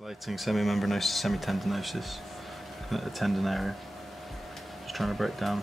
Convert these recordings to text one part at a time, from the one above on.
Isolating semimembranosus, semitendinosus, looking uh, at the tendon area. Just trying to break down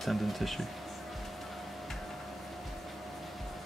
tendon tissue.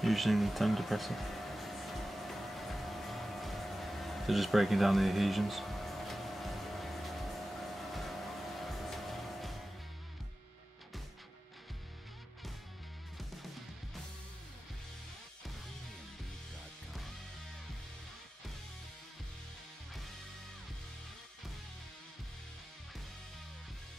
Using the tongue depressor. So just breaking down the adhesions.